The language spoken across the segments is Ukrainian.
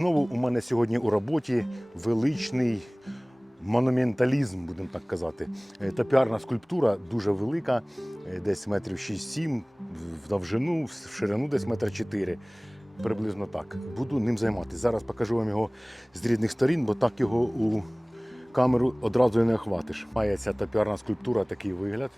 Знову у мене сьогодні у роботі величний монументалізм, будемо так казати. Е, Топіарна скульптура дуже велика, е, десь метрів 6-7, в довжину, в ширину десь метр 4. Приблизно так. Буду ним займатися. Зараз покажу вам його з різних сторін, бо так його у камеру одразу і не охватиш. Має ця топіарна скульптура такий вигляд.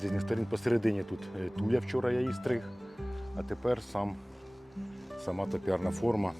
З різних сторін посередині тут е, туя, вчора я її стриг, а тепер сам, сама топіарна форма.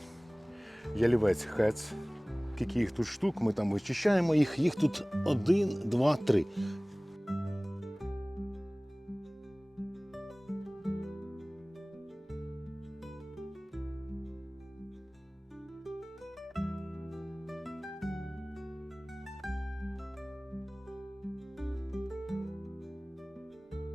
Ялівець хец. Скільки їх тут штук, ми там вичищаємо їх. Їх тут один, два, три.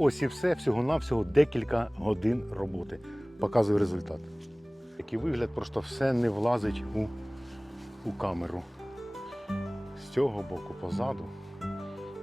Ось і все, всього-навсього декілька годин роботи. Показую результат. Такий вигляд, просто все не влазить у, у камеру. З цього боку позаду.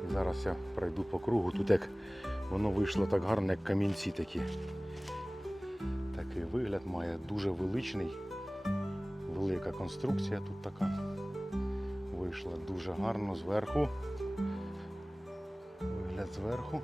І зараз я пройду по кругу. Тут як воно вийшло так гарно, як камінці такі. Такий вигляд має дуже величний, велика конструкція тут така. Вийшла дуже гарно зверху. Вигляд зверху.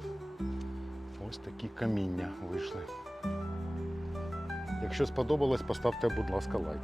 Ось такі каміння вийшли. Якщо сподобалось, поставте, будь ласка, лайк.